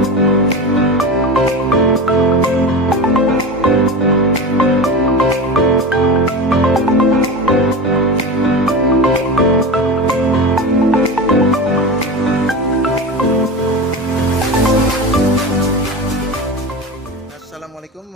Assalamualaikum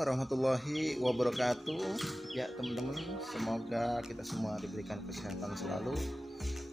warahmatullahi wabarakatuh. Ya teman-teman Semoga kita semua diberikan kesehatan selalu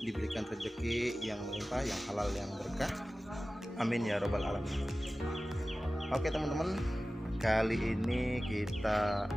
Diberikan rezeki yang melimpah Yang halal yang berkah. Amin ya robbal alamin. Oke teman-teman Kali ini kita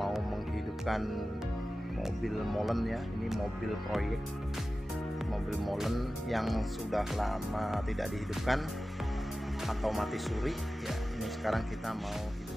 Mau menghidupkan Mobil molen ya. Ini mobil proyek Mobil molen yang sudah lama tidak dihidupkan atau mati suri. Ya ini sekarang kita mau hidupkan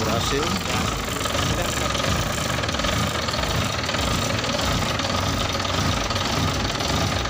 berhasil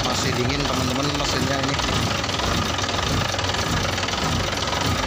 masih dingin teman-teman mesinnya ini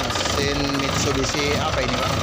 mesin Mitsubishi apa ini pak?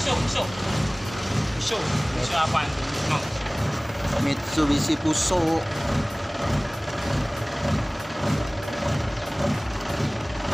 Show, show. Show. Show apaan? Mau. Mitsubishi Puso.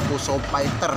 Puso Fighter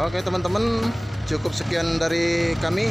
Oke teman-teman, cukup sekian dari kami.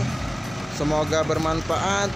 Semoga bermanfaat.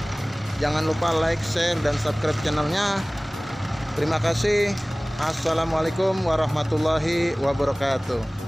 Jangan lupa like, share, dan subscribe channelnya. Terima kasih. Assalamualaikum warahmatullahi wabarakatuh.